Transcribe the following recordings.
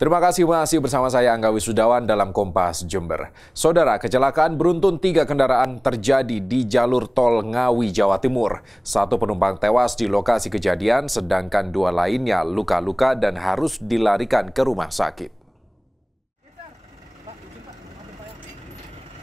Terima kasih masih bersama saya Angga Wisudawan dalam Kompas Jember. Saudara, kecelakaan beruntun tiga kendaraan terjadi di jalur tol Ngawi, Jawa Timur. Satu penumpang tewas di lokasi kejadian, sedangkan dua lainnya luka-luka dan harus dilarikan ke rumah sakit.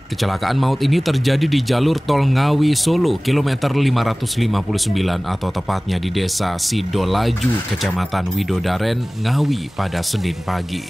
Kecelakaan maut ini terjadi di jalur tol Ngawi Solo kilometer 559 atau tepatnya di desa Sidolaju, Kecamatan Widodaren, Ngawi pada Senin pagi.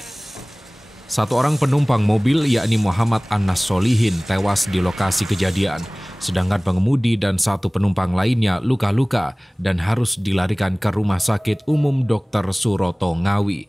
Satu orang penumpang mobil yakni Muhammad Anas Solihin tewas di lokasi kejadian, sedangkan pengemudi dan satu penumpang lainnya luka-luka dan harus dilarikan ke Rumah Sakit Umum Dr. Suroto Ngawi.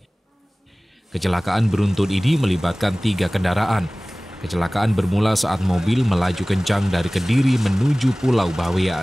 Kecelakaan beruntun ini melibatkan tiga kendaraan, Kecelakaan bermula saat mobil melaju kencang dari Kediri menuju Pulau Bawean.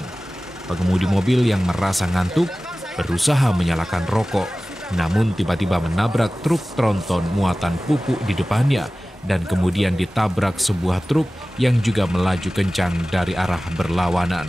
Pengemudi mobil yang merasa ngantuk berusaha menyalakan rokok, namun tiba-tiba menabrak truk tronton muatan pupuk di depannya dan kemudian ditabrak sebuah truk yang juga melaju kencang dari arah berlawanan.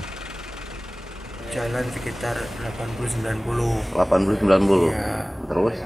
Jalan sekitar 80-90. 80-90? Ya. Terus?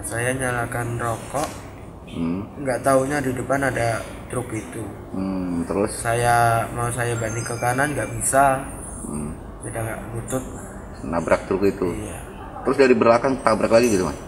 Saya nyalakan rokok, hmm. nggak taunya di depan ada truk itu. Hmm, terus? Saya mau saya banding ke kanan nggak bisa. Hmm. sudah nggak butut nabrak truk itu? Iya. terus dari belakang tabrak lagi gitu mas?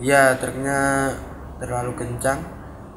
Iya truknya terlalu kencang.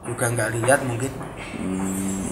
Juga nggak lihat mungkin. Hmm.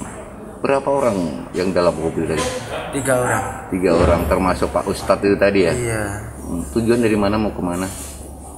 berapa orang yang dalam mobil tadi? Tiga orang. Tiga orang termasuk pak ustadz itu tadi ya? Iya. Hmm. tujuan dari mana mau ke mana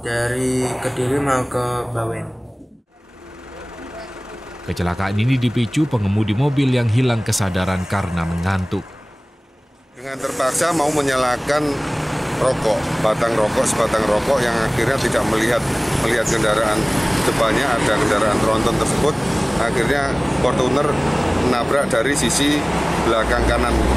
dari kediri mau ke bawen Kecelakaan ini dipicu pengemudi mobil yang hilang kesadaran karena mengantuk. Dengan terpaksa mau menyalakan rokok, batang rokok, sebatang rokok yang akhirnya tidak melihat melihat kendaraan depannya ada kendaraan tronton tersebut. Akhirnya Fortuner menabrak dari sisi belakang kanan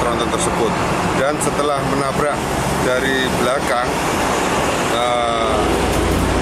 tronton tersebut. Dan setelah menabrak dari belakang, uh,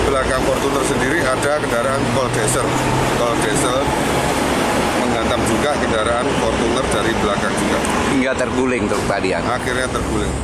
belakang Fortuner sendiri ada kendaraan Cold Diesel. Cold Diesel menghantam juga kendaraan Fortuner dari belakang juga. Hingga terguling truk tadi ya? Akhirnya terguling.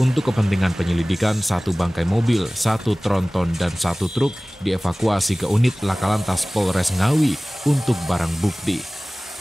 Untuk kepentingan penyelidikan, satu bangkai mobil, satu tronton, dan satu truk dievakuasi ke unit Lakalantas Polres Ngawi untuk barang bukti.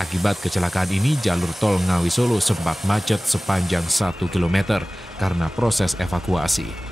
Akibat kecelakaan ini, jalur tol Ngawi Solo sempat macet sepanjang 1 km karena proses evakuasi.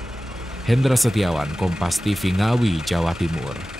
Hendra Setiawan, Kompas TV Ngawi, Jawa Timur.